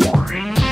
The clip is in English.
Yeah.